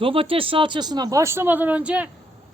Domates salçasına başlamadan önce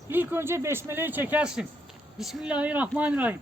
ilk önce besmeleyi çekersin. Bismillahirrahmanirrahim.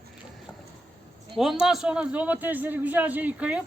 Ondan sonra domatesleri güzelce yıkayıp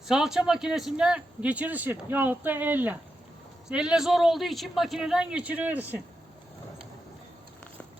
salça makinesinde geçirirsin yahut da elle. Elle zor olduğu için makineden geçiriverirsin.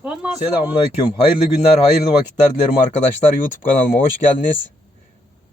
Ondan sonra Selamünaleyküm. Hayırlı günler, hayırlı vakitler dilerim arkadaşlar. YouTube kanalıma hoş geldiniz.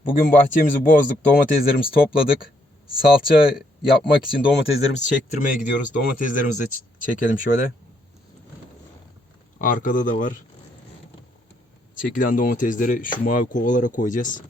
Bugün bahçemizi bozduk, domateslerimizi topladık. Salça yapmak için domateslerimizi çektirmeye gidiyoruz. Domateslerimizi de çekelim şöyle. Arkada da var. Çekilen domatesleri şu mavi kovalara koyacağız.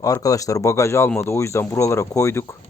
Arkadaşlar bagaj almadı o yüzden buralara koyduk.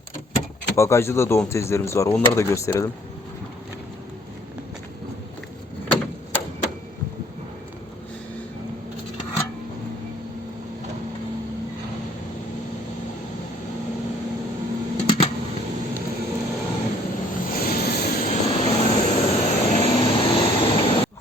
Bagajda da domateslerimiz var. Onları da gösterelim.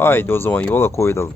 Haydi o zaman yola koyulalım.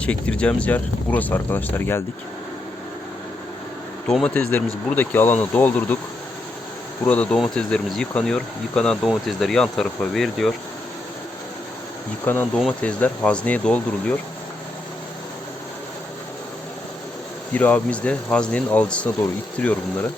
Çektireceğimiz yer burası arkadaşlar geldik. Domateslerimizi buradaki alana doldurduk. Burada domateslerimiz yıkanıyor. Yıkanan domatesler yan tarafa veriliyor. Yıkanan domatesler hazneye dolduruluyor. Bir abimiz de haznenin alıcısına doğru ittiriyor bunları.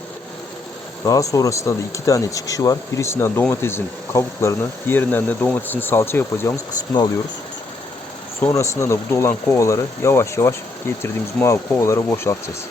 Daha sonrasında da iki tane çıkışı var. Birisinden domatesin kabuklarını, diğerinden de domatesin salça yapacağımız kısmını alıyoruz. Sonrasında da bu dolan kovaları yavaş yavaş getirdiğimiz mavi kovalara boşaltacağız.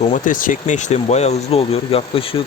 Domates çekme işlemi bayağı hızlı oluyor. Yaklaşık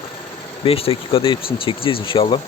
5 dakikada hepsini çekeceğiz inşallah.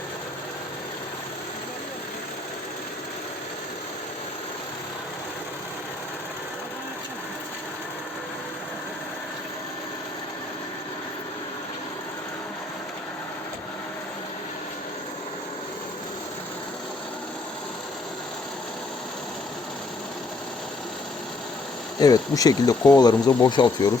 Evet bu şekilde kovalarımıza boşaltıyoruz.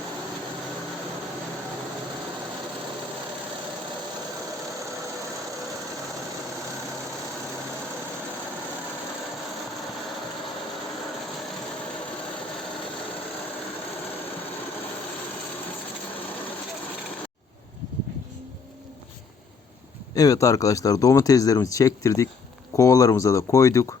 Evet arkadaşlar domateslerimizi çektirdik. Kovalarımıza da koyduk.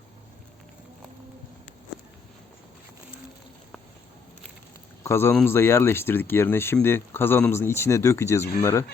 Kazanımızı da yerleştirdik yerine. Şimdi kazanımızın içine dökeceğiz bunları.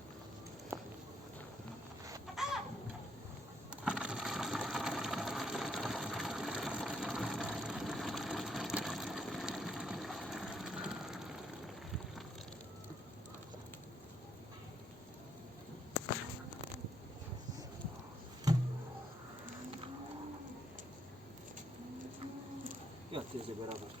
teyze beraber.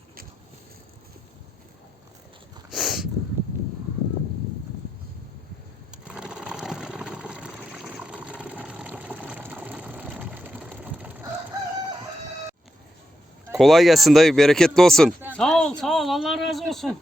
Kolay gelsin dayı, bereketli olsun. Sağ ol, sağ ol. Allah razı olsun.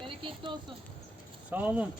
Bereketli olsun. Sağ olun.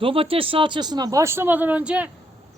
Domates salçasına başlamadan önce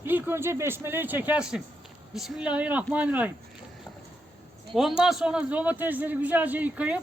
ilk önce besmeleyi çekersin. Bismillahirrahmanirrahim. Ondan sonra domatesleri güzelce yıkayıp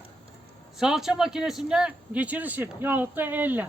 salça makinesinde geçirirsin. Yahut da elle.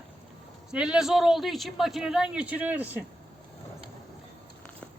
Elle zor olduğu için makineden geçiriverirsin.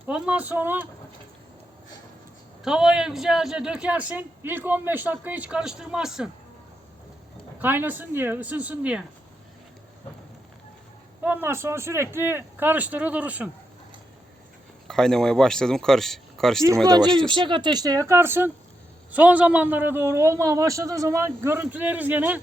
Ondan sonra tavaya güzelce dökersin. İlk 15 dakika hiç karıştırmazsın. Kaynasın diye, ısınsın diye. Ondan sonra sürekli karıştırır durursun. Kaynamaya başladım. Karış. İlk Karıştırmaya da önce başlıyoruz. yüksek ateşte yakarsın. Son zamanlara doğru olmaya başladığı zaman görüntüleriz gene.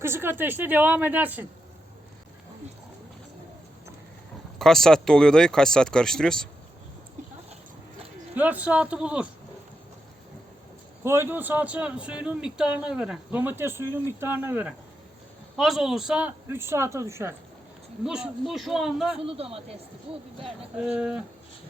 Kısık ateşte devam edersin. Kaç saatte oluyor dayı? Kaç saat karıştırıyoruz? 4 saati bulur. Koyduğun salça suyunun miktarına göre, domates suyunun miktarına göre. Az olursa 3 saate düşer. Bu, bu şu anda Sulu domatesli. Bu biberle karışık.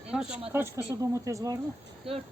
e, kaç, kaç kasa domates vardı? 4,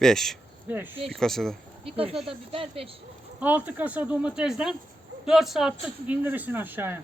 5. 5. Bir kasada. bir kasada biber 5. 6 kasa domatesden 4 saatte indirirsin aşağıya.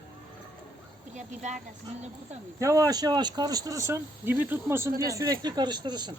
Bir de biber de Şimdi burada mıydı? Yavaş yavaş karıştırırsın. Dibi tutmasın diye sürekli karıştırırsın.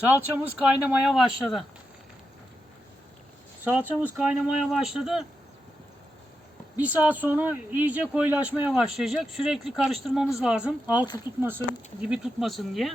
Salçamız kaynamaya başladı. Salçamız kaynamaya başladı. Bir saat sonra iyice koyulaşmaya başlayacak. Sürekli karıştırmamız lazım. Altı tutmasın, dibi tutmasın diye.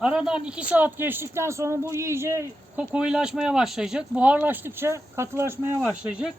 Aradan 2 saat geçtikten sonra bu iyice ko- koyulaşmaya başlayacak. Buharlaştıkça katılaşmaya başlayacak.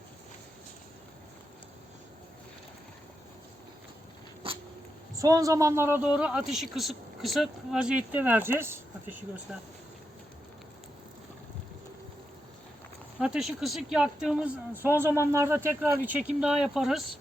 Son zamanlara doğru ateşi kısık kısık vaziyette vereceğiz. Ateşi göster. Ateşi kısık yaktığımız son zamanlarda tekrar bir çekim daha yaparız.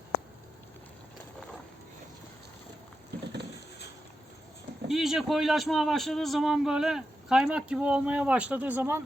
İyice koyulaşmaya başladığı zaman böyle kaymak gibi olmaya başladığı zaman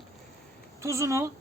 tuzunu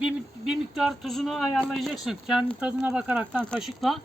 bir, bir miktar tuzunu ayarlayacaksın. Kendi tadına bakaraktan kaşıkla.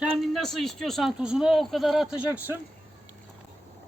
Kendin nasıl istiyorsan tuzunu o kadar atacaksın.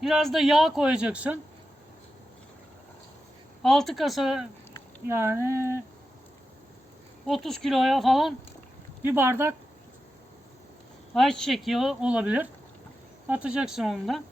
Biraz da yağ koyacaksın. 6 kasa yani 30 kiloya falan bir bardak ayçiçek yağı olabilir. Atacaksın onu da.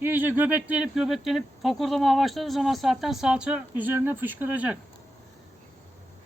İyice göbeklenip göbeklenip fokurdamaya başladığı zaman zaten salça üzerine fışkıracak.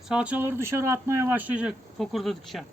Salçaları dışarı atmaya başlayacak fokurdadıkça.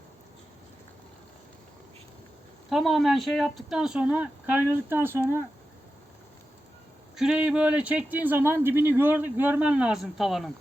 Tamamen şey yaptıktan sonra kaynadıktan sonra Küreyi böyle çektiğin zaman dibini gör, görmen lazım tavanın.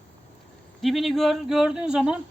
Dibini gör, gördüğün zaman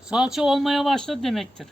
salça olmaya başladı demektir.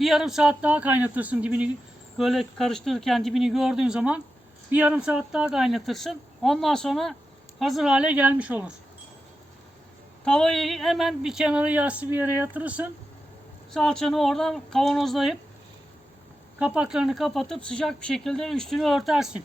Bir yarım saat daha kaynatırsın dibini böyle karıştırırken dibini gördüğün zaman bir yarım saat daha kaynatırsın. Ondan sonra hazır hale gelmiş olur. Tavayı hemen bir kenara yassı bir yere yatırırsın. Salçanı orada kavanozlayıp kapaklarını kapatıp sıcak bir şekilde üstünü örtersin.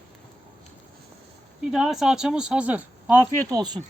Bir daha salçamız hazır. Afiyet olsun.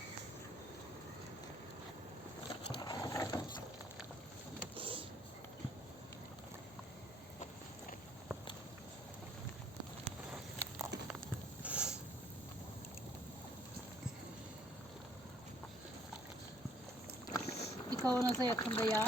Bir kavanoza yakında yağ.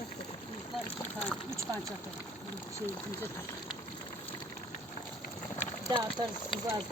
İki tane, üç. Bir daha atarız, tuzu az.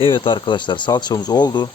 Evet arkadaşlar salçamız oldu.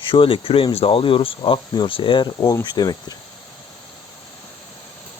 Şöyle küreğimizde alıyoruz. Akmıyorsa eğer olmuş demektir.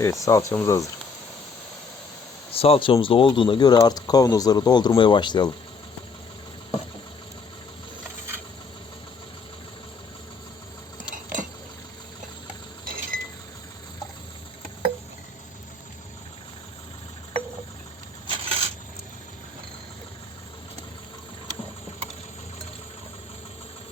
Evet salçamız hazır. Salçamız da olduğuna göre artık kavanozları doldurmaya başlayalım.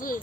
Kavanozlarımızı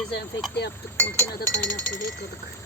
dezenfekte yaptık. Makinede kaynak suyla yıkadık.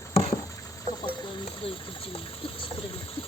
Kapaklarımızı da yıkayıcı yaptık. Sprey yaptık.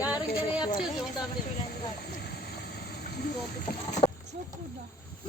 Yarın gene yapacağız ya ondan beri.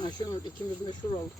Ha, şunun ikimiz meşhur olduk.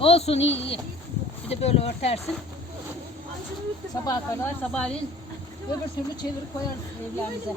Olsun iyi iyi. Bir de böyle örtersin. Sabaha kadar sabahleyin öbür türlü çevirip koyarız evlerimize.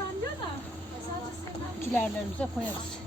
Kilerlerimize koyarız.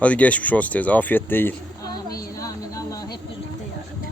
Hadi geçmiş olsun teyze. Afiyet değil. Amin amin Allah hep birlikte yarın.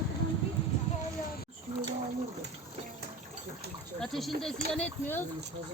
Ateşini de ziyan etmiyoruz.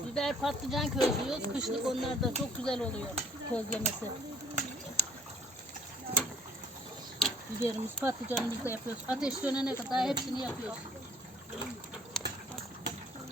Biber patlıcan közlüyoruz. Kışlık onlar da çok güzel oluyor közlemesi. Biberimiz, patlıcanımızı da yapıyoruz. Ateş sönene kadar hepsini yapıyoruz.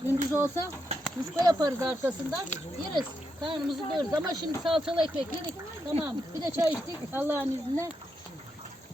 Gündüz olsa yufka yaparız arkasından. Yeriz. Karnımızı doyuruz. Ama şimdi salçalı ekmek yedik. Tamam. Bir de çay içtik. Allah'ın izniyle.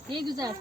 Ne güzel.